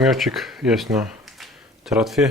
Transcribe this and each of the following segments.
Miocik jest na tratwie.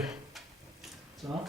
Co?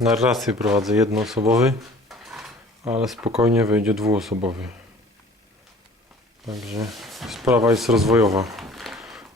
Narrację prowadzę jednoosobowy, ale spokojnie wejdzie dwuosobowy. Także sprawa jest rozwojowa.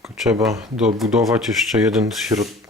Tylko trzeba dobudować jeszcze jeden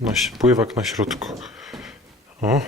na, pływak na środku. O.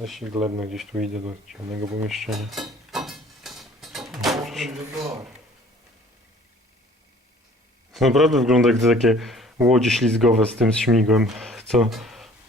Ja się glebnę gdzieś tu idę do ciemnego pomieszczenia. To naprawdę wygląda jak te takie łodzie ślizgowe z tym śmigłem, co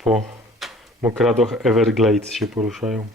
po mokradach Everglades się poruszają.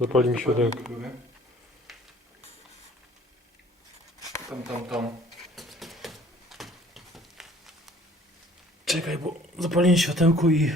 Zapali mi światełko. Tom, tom, tom. Czekaj, bo zapaliłem światełko i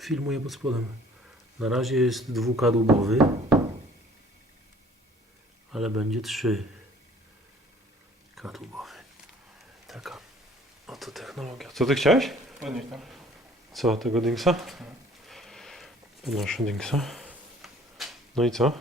filmuję pod spodem. Na razie jest dwukadłubowy, ale będzie trzy kadłubowy. Taka oto technologia. Co ty chciałeś? Podnieś tam. Co, tego dingsa? Podnoszę dingsa. No i co?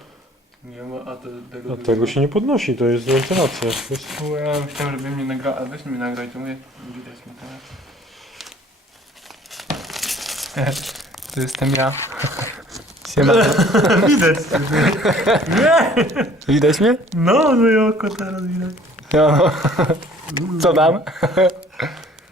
Nie wiem, a to tego... A tego się nie podnosi, to jest wentylacja. To jest... Bo ja myślałem, żeby mnie nagrał, a weź mnie nagraj, to mówię, widać mnie teraz. To jestem ja. Siema. Widać. Widać mnie? No, no i oko teraz widać. No. Co tam?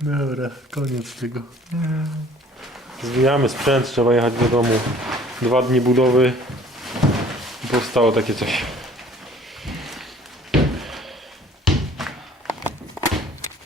Dobra, koniec tego. Zwijamy sprzęt, trzeba jechać do domu. Dwa dni budowy i powstało takie coś.